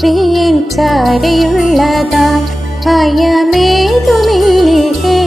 പ്രിയൻ ചാരയുള്ളതായി ഭയമേതുമില്ലേ?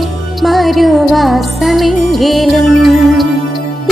മരുവാസമെങ്കിലും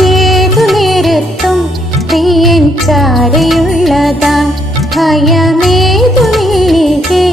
ഏതു നേരത്തും പ്രിയൻ ചാരയുള്ളതായി ഭയമേതുമില്ലേ?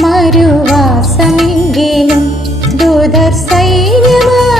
മരുവാസമെങ്കിലും ദുതർ സൈന്യമായി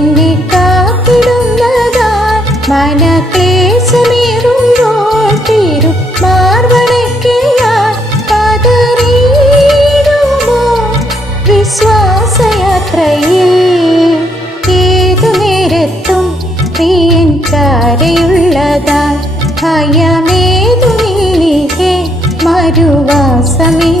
para mí.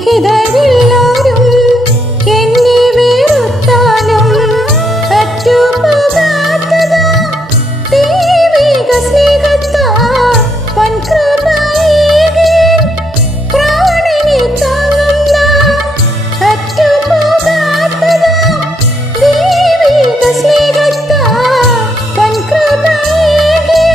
വിഹിതരെല്ലാരും എന്നെ ദൈവിക സ്നേഹം.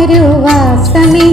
മരുവാസമേ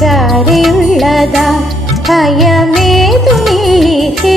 ചാരയുള്ളതാ. ഭയമേതുമീഹേ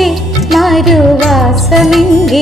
മരുവാസമെങ്കിൽ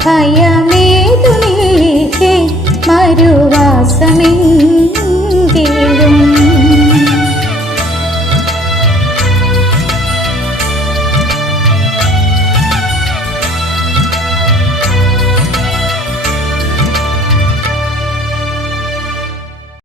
看呀。